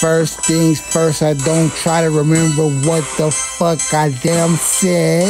First things first, I don't try to remember what the fuck I damn said.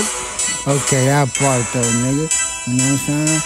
Okay, that part though, nigga. You know what I'm saying?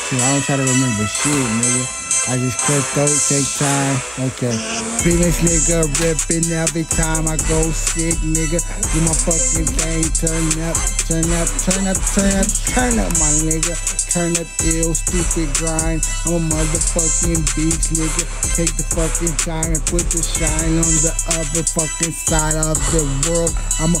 See, I don't try to remember shit, nigga. I just cut throat, take time. Okay. Venus nigga ripping every time I go sick, nigga. Do my fucking thing, turn up, turn up, turn up, turn up, turn up, my nigga. Turn up ill, stupid grind. I'm a motherfucking beast, nigga. Take the fucking time and put the shine on the other fucking side of the world. I'm a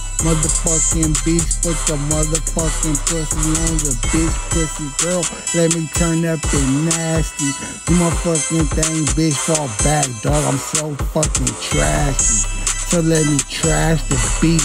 motherfucking beast. Put the motherfucking pussy on the bitch pussy girl. Let me turn up and nasty. Do my fucking thing, bitch, fall back, dog. I'm so fucking trashy. So let me trash the beat.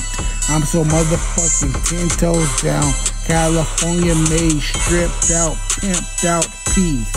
I'm so motherfucking ten toes down. California made, stripped out, pimped out piece.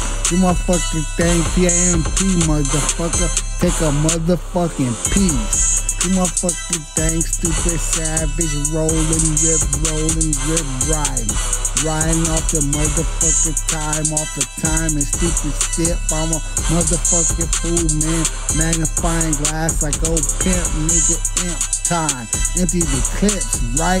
Do my fucking thing, PAMP, motherfucker. Take a motherfucking piece. Do motherfucking fucking thing, stupid savage, rolling, rip, rolling, rip, riding. Riding off the motherfucking time, off the time and stupid step. I'm a motherfucking fool, man. Magnifying glass like old pimp, nigga, imp time. Empty the clips, right?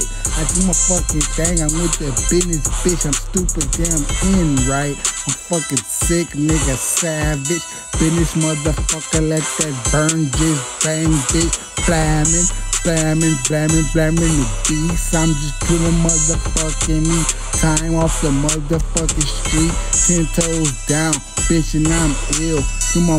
I do my fucking thing. I'm with the business, bitch. I'm stupid, damn in, right? I'm fucking sick, nigga, savage. Business motherfucker, let that burn, just bang, bitch, flamming blaming, blaming, blaming the beast. I'm just putting motherfucking me time off the motherfucking street. Ten toes down, bitch, and I'm ill. Do my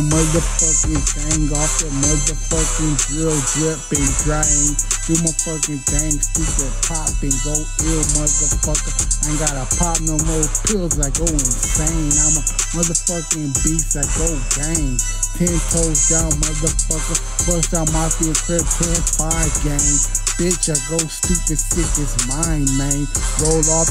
motherfucking thing off the motherfucking drill, dripping, drying. Do my fucking thing, stupid popping, go ill, motherfucker. I ain't gotta pop no more pills, I go insane. I'm motherfucking beats that go gang. Ten toes down, motherfucker. Bust out mafia crib, 10 5 gang. Bitch, I go stupid sick, it's mine, man. Roll off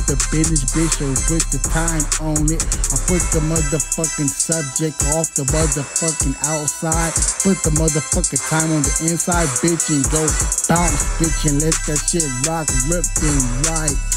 the business, bitch, or put the time on it. I put the motherfucking subject off the motherfucking outside. Put the motherfucking time on the inside, bitch, and go bounce, bitch, and let that shit rock, rip and right.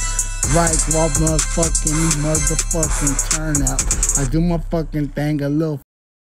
Right, off motherfucking motherfucking turn up. I do my fucking thing, a little